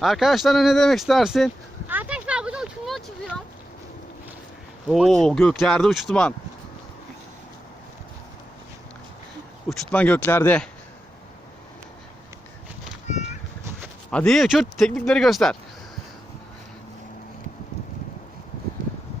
Arkadaşlara ne demek istersin? Arkadaşlar burada uçurma uçuruyorum. Oo göklerde uçurtman. Uçurtman göklerde. Hadi uçur teknikleri göster.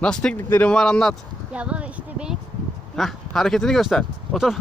Nasıl tekniklerin var anlat. Ya baba işte benim Heh, hareketini göster. Otur.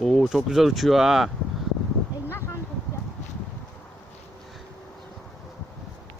Oo çok güzel uçuyor ha.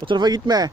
O tarafa gitme.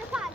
Yapar.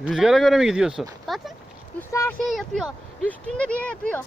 Rüzgara göre mi gidiyorsun? Bakın Rüstar her şeyi yapıyor. Düştüğünde bile yapıyor.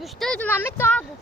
Düştüğü Mehmet dağdır.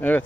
Evet.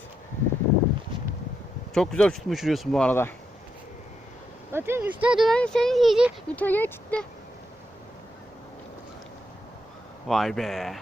Çok güzel uçurtma uçuruyorsun bu arada. Bakın Rüstar dönen senin iyice yukarıya çıktı. Vay be.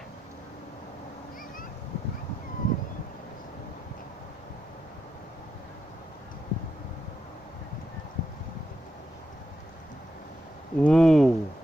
Oo.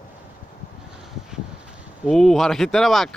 Oo hareketlere bak.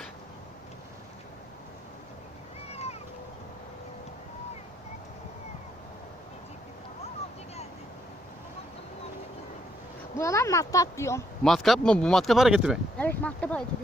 Buna ben matkap diyorum. Matkap mı bu matkap hareketi mi? Evet matkap hareketi.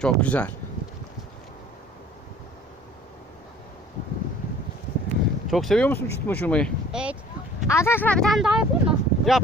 Çok güzel. Çok seviyor musun uçurtma uçurmayı? Evet. Arkadaşlar bir tane daha yapayım mı? Yap.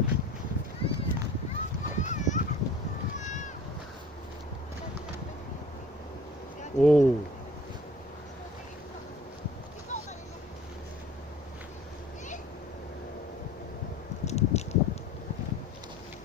Oo.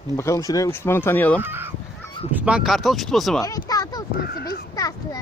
Bakalım şuraya uçurtmanı tanıyalım. Uçurtman kartal uçurtması mı? Evet tahta uçması Beşiktaşlı.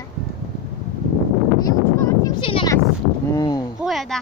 Benim uçmamı kimse inemez. Hmm. Bu arada.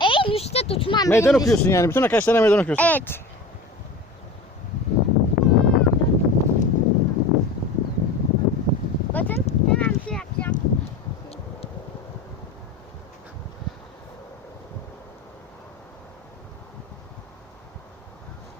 En üstte uçmam Meydan benimdir. okuyorsun yani. Bütün arkadaşlarına meydan okuyorsun. Evet.